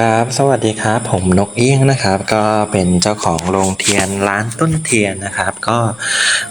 ครับ สวัสดีครับ ผมนกเอี้ยงนะครับ ก็เป็นเจ้าของโรงเทียนร้านต้นเทียนนะครับ ก็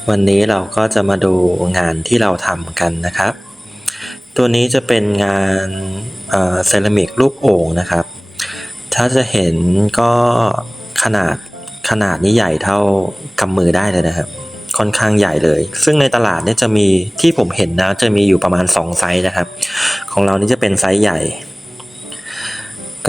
วันนี้เราก็จะมาดูงานที่เราทำกันนะครับ ตัวนี้จะเป็นงานเซรามิกรูปโอ่งนะครับ ถ้าจะเห็นก็ขนาดขนาดนี้ใหญ่เท่ากำมือได้เลยนะครับ ค่อนข้างใหญ่เลย ซึ่งในตลาดเนี่ยจะมีที่ผมเห็นนะจะมีอยู่ประมาณ 2 ไซส์นะครับ ของเรานี่จะเป็นไซส์ใหญ่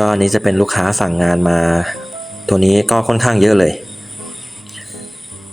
ก็อันนี้จะเป็นลูกค้าสั่งงานมา ตัวนี้ก็ค่อนข้างเยอะเลย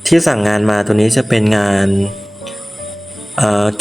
ที่สั่งงานมาตัวนี้จะเป็นงาน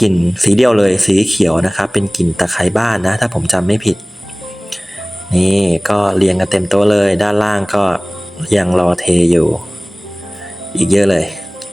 กลิ่นสีเดียวเลยสีเขียวนะครับเป็นกลิ่นตะไคร้บ้านนะ ถ้าผมจำไม่ผิด นี่ก็เรียงกันเต็มโต๊ะเลย ด้านล่างก็ยังรอเทอยู่ อีกเยอะเลย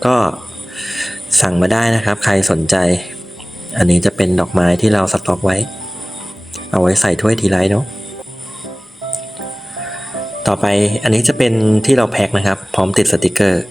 ก็สั่งมาได้นะครับ ใครสนใจ อันนี้จะเป็นดอกไม้ที่เราสต็อกไว้ เอาไว้ใส่ถ้วยทีไรเนาะ ต่อไปอันนี้จะเป็นที่เราแพ็คนะครับ พร้อมติดสติกเกอร์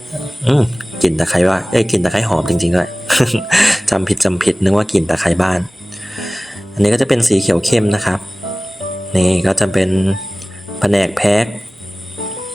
อืมกลิ่นตะไคร้ว่าเอ้ยกลิ่นตะไคร้หอมจริงๆด้วยจำผิดจำผิดนึกว่ากลิ่นตะไคร้บ้าน อันนี้ก็จะเป็นสีเขียวเข้มนะครับ นี่ก็จะเป็นแผนกแพ็ค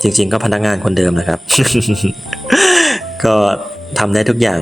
จริง ๆ ก็พนักงานคนเดิมนะครับ ก็ทำได้ทุกอย่าง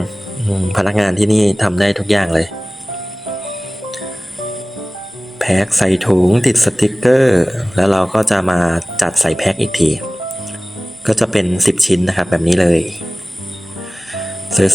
พนักงานที่นี่ทำได้ทุกอย่างเลย แพ็คใส่ถุงติดสติกเกอร์ แล้วเราก็จะมาจัดใส่แพ็คอีกที ก็จะเป็น 10 ชิ้นนะครับแบบนี้เลย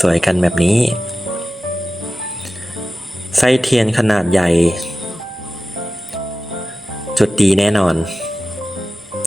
สวยๆกันแบบนี้ ไส้เทียนขนาดใหญ่ จุดดีแน่นอน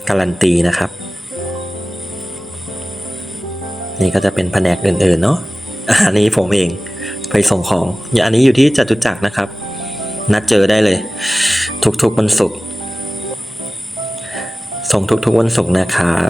การันตีนะครับ นี่ก็จะเป็นแผนกอื่นๆเนาะอันนี้ผมเองไปส่งของ อย่างอันนี้อยู่ที่จตุจักรนะครับ นัดเจอได้เลย ทุกๆวันศุกร์ส่งทุกๆวันศุกร์นะครับ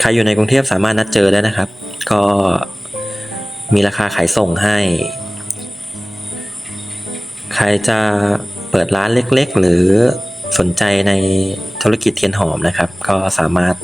ใครอยู่ในกรุงเทพสามารถนัดเจอได้นะครับ ก็มีราคาขายส่งให้ ใครจะเปิดร้านเล็กๆ หรือสนใจในธุรกิจเทียนหอมนะครับ ก็สามารถ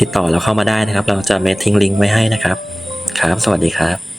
ติดต่อเราเข้ามาได้นะครับ เราจะเมทิ้งลิงก์ไว้ให้นะครับ ครับ สวัสดีครับ